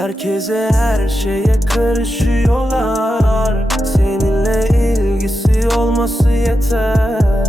Herkese her şeye karışıyorlar. Seninle ilgisi olması yeter.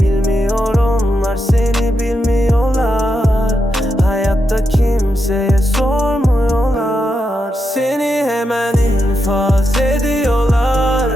Bilmiyor onlar seni bilmiyorlar. Hayatta kimseye sormuyorlar. Seni hemen infaz ediyorlar.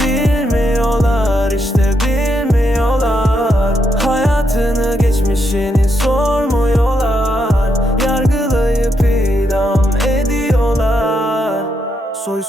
Bilmiyorlar işte bilmiyorlar. Hayatını geçmişini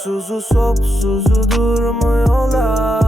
Soysuzu sopsuzu durmuyorlar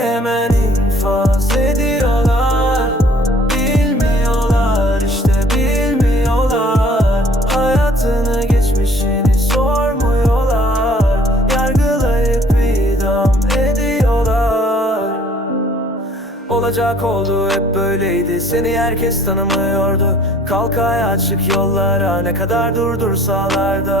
Olacak oldu hep böyleydi. Seni herkes tanımıyordu. Kalk ayağa çık yollara. Ne kadar durdursalar da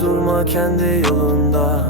Durma kendi yolunda.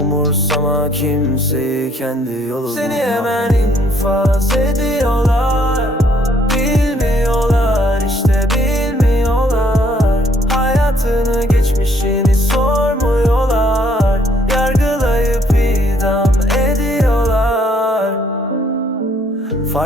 Umursama kimseyi kendi yolunda. Seni hemen infaz ediyorlar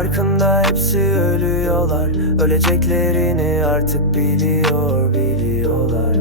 Farkında hepsi ölüyorlar. Öleceklerini artık biliyor biliyorlar.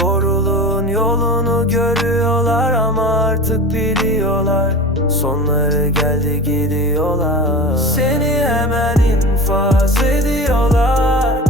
Doğruluğun yolunu görüyorlar ama artık biliyorlar. Sonları geldi gidiyorlar. Seni hemen infaz ediyorlar.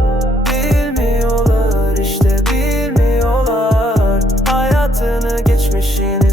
Bilmiyorlar işte bilmiyorlar. Hayatını geçmişini